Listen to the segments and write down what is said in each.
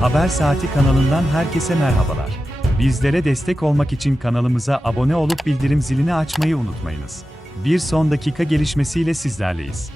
Haber Saati kanalından herkese merhabalar. Bizlere destek olmak için kanalımıza abone olup bildirim zilini açmayı unutmayınız. Bir son dakika gelişmesiyle sizlerleyiz.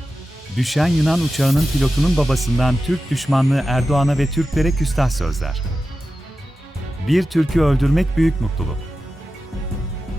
Düşen Yunan uçağının pilotunun babasından Türk düşmanlığı Erdoğan'a ve Türklere küstah sözler. Bir Türk'ü öldürmek büyük mutluluk.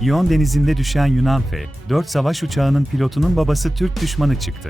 İyon denizinde düşen Yunan F-4 savaş uçağının pilotunun babası Türk düşmanı çıktı.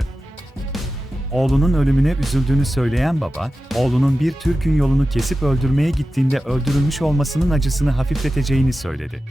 Oğlunun ölümüne üzüldüğünü söyleyen baba, oğlunun bir Türk'ün yolunu kesip öldürmeye gittiğinde öldürülmüş olmasının acısını hafifleteceğini söyledi.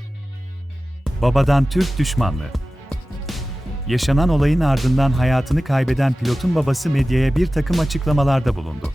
Babadan Türk düşmanlığı. Yaşanan olayın ardından hayatını kaybeden pilotun babası medyaya bir takım açıklamalarda bulundu.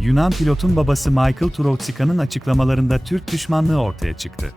Yunan pilotun babası Michael Troutsika'nın açıklamalarında Türk düşmanlığı ortaya çıktı.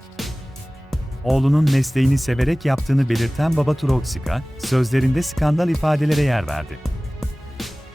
Oğlunun mesleğini severek yaptığını belirten baba Trotsika, sözlerinde skandal ifadelere yer verdi.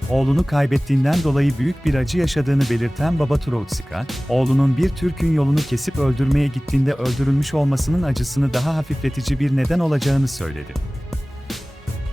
Oğlunu kaybettiğinden dolayı büyük bir acı yaşadığını belirten baba Trotsika, oğlunun bir Türk'ün yolunu kesip öldürmeye gittiğinde öldürülmüş olmasının acısını daha hafifletici bir neden olacağını söyledi.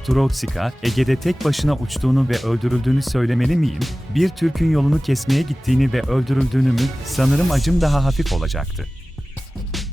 Trotsika, Ege'de tek başına uçtuğunu ve öldürüldüğünü söylemeli miyim? Bir Türk'ün yolunu kesmeye gittiğini ve öldürüldüğünü mü? Sanırım acım daha hafif olacaktı.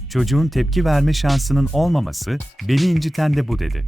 Çocuğun tepki verme şansının olmaması, beni inciten de bu dedi.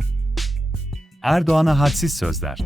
Erdoğan'a hadsiz sözler.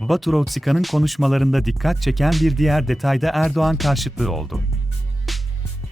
Baturovtsika'nın konuşmalarında dikkat çeken bir diğer detayda Erdoğan karşıtlığı oldu.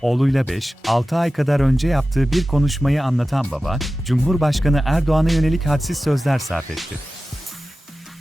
Oğluyla 5-6 ay kadar önce yaptığı bir konuşmayı anlatan baba, Cumhurbaşkanı Erdoğan'a yönelik hadsiz sözler sarf etti.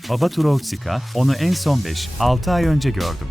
Baba Turovtsika, onu en son 5-6 ay önce gördüm.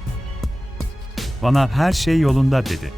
Bana her şey yolunda dedi.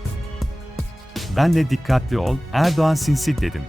Ben de dikkatli ol, Erdoğan sinsi dedim.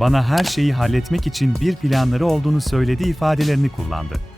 Bana her şeyi halletmek için bir planları olduğunu söyledi ifadelerini kullandı.